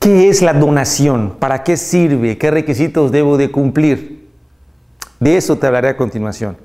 ¿Qué es la donación? ¿Para qué sirve? ¿Qué requisitos debo de cumplir? De eso te hablaré a continuación.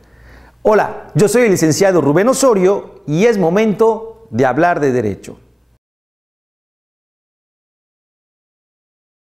Hola, yo soy el licenciado Rubén Osorio y es momento de hablar de derecho.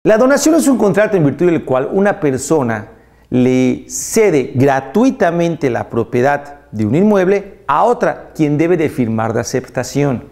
La donación es un contrato en virtud del cual una persona le cede gratuitamente la propiedad de un inmueble a otra, quien debe de firmar de aceptación.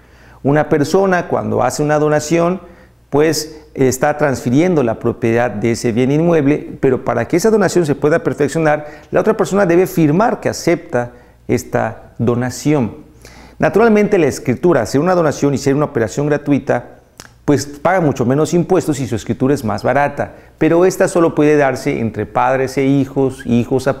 Una persona cuando hace una donación, pues está transfiriendo la propiedad de ese bien inmueble, pero para que esa donación se pueda perfeccionar, la otra persona debe firmar que acepta esta donación. Naturalmente la escritura, hacer una donación y ser una operación gratuita, pues paga mucho menos impuestos y su escritura es más barata. Pero esta solo puede darse entre padres e hijos, hijos a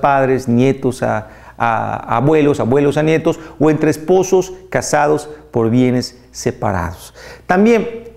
padres, nietos a, abuelos, abuelos a nietos, o entre esposos casados por bienes separados. También,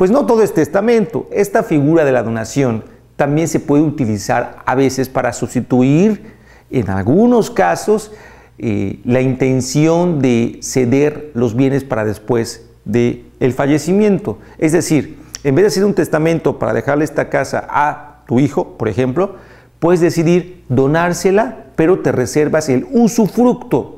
pues no todo es testamento. Esta figura de la donación también se puede utilizar a veces para sustituir, en algunos casos, eh, la intención de ceder los bienes para después de el fallecimiento. Es decir, en vez de hacer un testamento para dejarle esta casa a tu hijo, por ejemplo, puedes decidir donársela, pero te reservas el usufructo,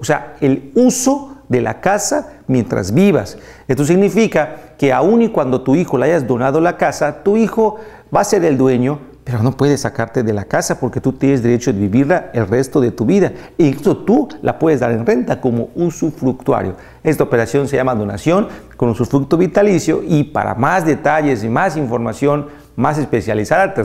o sea, el uso de la casa mientras vivas. Esto significa que aun y cuando tu hijo le hayas donado la casa, tu hijo va a ser el dueño, pero no puedes sacarte de la casa porque tú tienes derecho de vivirla el resto de tu vida. E incluso tú la puedes dar en renta como usufructuario. Esta operación se llama donación con usufructo vitalicio y para más detalles y más información más especializada, te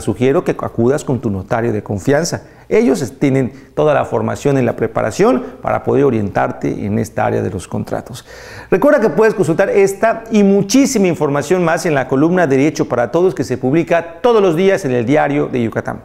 sugiero que acudas con tu notario de confianza. Ellos tienen toda la formación en la preparación para poder orientarte en esta área de los contratos. Recuerda que puedes consultar esta y muchísima información más en la columna Derecho para Todos que se publica todos los días en el diario de Yucatán.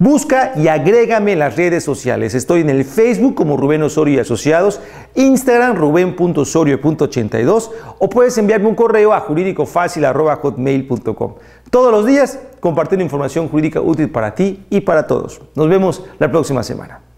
Busca y agrégame en las redes sociales. Estoy en el Facebook como Rubén Osorio y Asociados, Instagram rubén.osorio.82 o puedes enviarme un correo a jurídicofácil.hotmail.com. Todos los días compartiendo información jurídica útil para ti y para todos. Nos vemos la próxima semana.